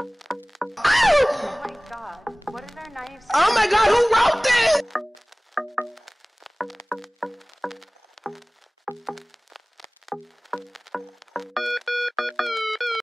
Oh my god. What did our knives Oh my god, who wrote this?